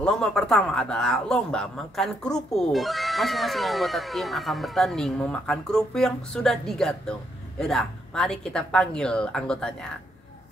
Lomba pertama adalah lomba makan kerupuk. Masing-masing anggota tim akan bertanding memakan kerupuk yang sudah digantung. Yaudah, mari kita panggil anggotanya.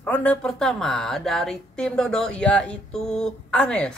Ronde pertama dari tim Dodo yaitu Anes.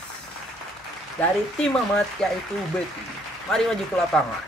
Dari tim Mamat yaitu Betty. Mari maju ke lapangan.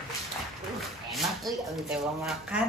enak abdi teh mau makan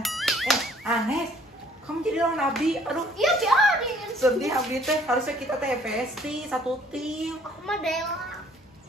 eh Anes kamu jadi orang nabi aduh Iya si Ari. sedih abdi teh harusnya kita teh PST satu tim Aku mah Dela.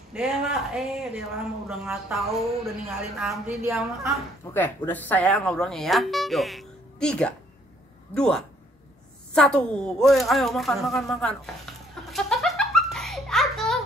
Dela eh Dela mah udah nggak tahu udah ninggalin abdi dia mah ah Oke, udah selesai ya ngobrolnya ya. Yuk, tiga, dua, satu. Woi, ayo makan, makan, makan. Atuh.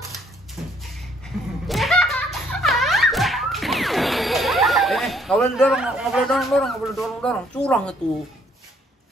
Eh, eh, dorong, nggak nggak boleh dorong, dorong, nggak boleh dorong, dorong. Curang itu.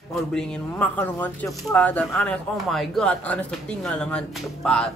Mau beringin makan dengan cepat dan Anes, oh my god, Anes tertinggal dengan cepat.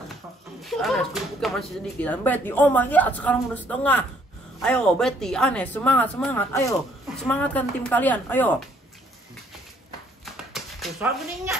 Anes kerupuknya masih sedikit dan Betty, oh my god, sekarang udah setengah. Ayo Betty, Anes, semangat, semangat, ayo, semangatkan tim kalian, ayo. susah geningnya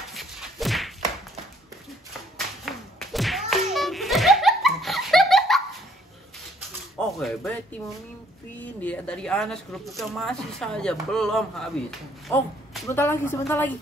Oke, Betty memimpin dia dari Anes kerupuknya masih saja belum habis. Oh, sebentar lagi, sebentar lagi.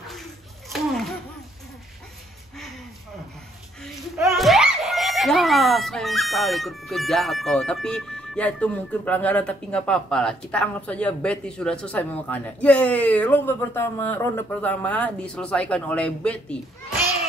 Ya, sayang sekali kerupuknya jatuh. Tapi ya itu mungkin pelanggaran tapi nggak apa-apa lah. Kita anggap saja Betty sudah selesai memakannya. Yeay, lomba pertama, ronde pertama diselesaikan oleh Betty. eh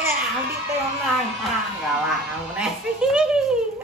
menang ah enggak lah Anes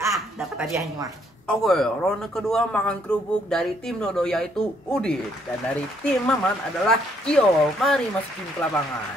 ah dapat hadiahnya Oke, ronde kedua makan kerupuk dari tim Dodo yaitu Udin dan dari tim Maman adalah Gio. Mari masukin ke lapangan.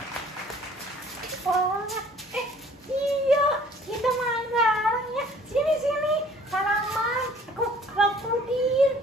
Oh, eh iya kita main bareng ya. Sini sini. Salaman. Aku Bang Pudin.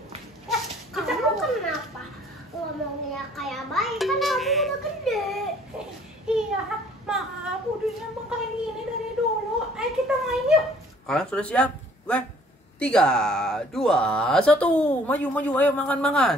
Ya, kita mau kenapa? Ngomongnya kayak baik kan kamu udah gede. Iya, maaf Udin emang kayak gini dari dulu. Ayo kita main yuk. Kalian sudah siap? Weh, tiga, dua, satu, maju, maju, ayo makan, makan.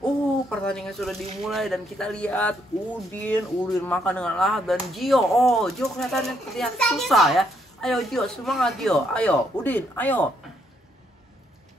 Uh, pertandingan sudah dimulai dan kita lihat Udin, Udin makan dengan lahap dan Gio. Oh, Gio kelihatannya terlihat susah ya. Ayo Gio, semangat Gio. Ayo, Udin, ayo.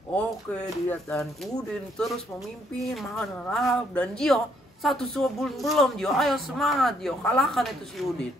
Oke, dilihat dan Udin terus memimpin makan dengan lahap dan Gio satu suap belum belum Gio. Ayo semangat Gio, kalahkan itu si Udin.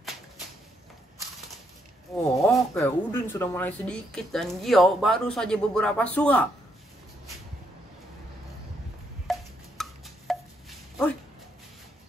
Oh, oke. Udin sudah mulai sedikit dan Gio baru saja beberapa suap. Oh,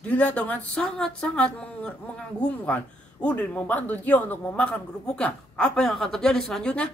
dilihat dengan sangat-sangat meng- mengagumkan. Udin membantu Gio untuk memakan kerupuknya. Apa yang akan terjadi selanjutnya?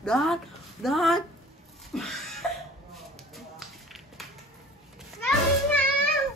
Dan, dan,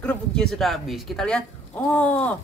kerupuk Gio sudah habis. Kita lihat, oh,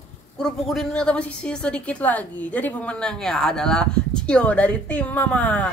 kerupuk Udin ternyata masih sisa sedikit lagi. Jadi pemenangnya adalah Gio dari tim Mama.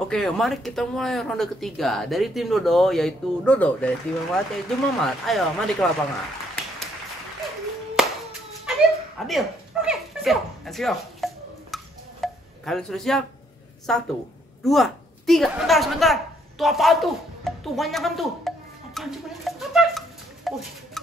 Oke, mari kita mulai ronde ketiga dari tim Dodo yaitu Dodo dari tim Mamat yaitu Mamat. Ayo, mari ke lapangan. adil Oke, oke let's go Kalian sudah siap? Satu, dua, tiga. Sebentar, sebentar. Tuh apa tuh? Tuh banyak kan tuh. Apaan sih banyak? Apa? Oh,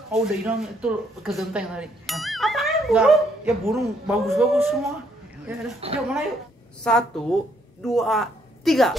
oh udah hilang itu kegenteng tadi. Hah? apaan Enggak, ya burung bagus-bagus semua. Ya udah, yuk mulai yuk. Satu, dua, tiga.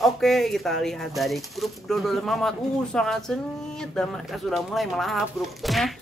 Oke, kita lihat dari kerupuk Dodo dan Mamat. Uh, sangat sengit dan mereka sudah mulai melahap kerupuknya.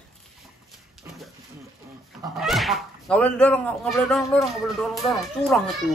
Nggak boleh dorong, nggak boleh dorong, dorong, nggak boleh dorong, dorong. Curang itu.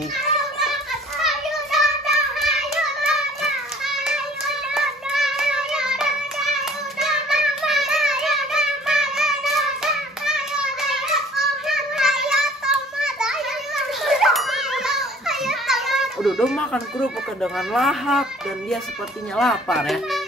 Udah, udah makan kerupuk dengan lahap dan dia sepertinya lapar ya.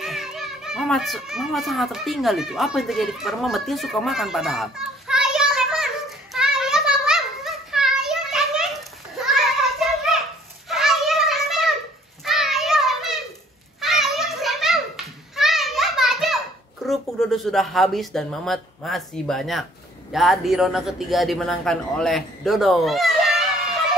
Mamat, Mamat sangat tertinggal itu. Apa yang terjadi kepada Mamat? Dia suka makan padahal. Kerupuk Dodo sudah habis dan Mamat masih banyak. Jadi ronde ketiga dimenangkan oleh Dodo.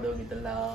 Tuh gitu loh.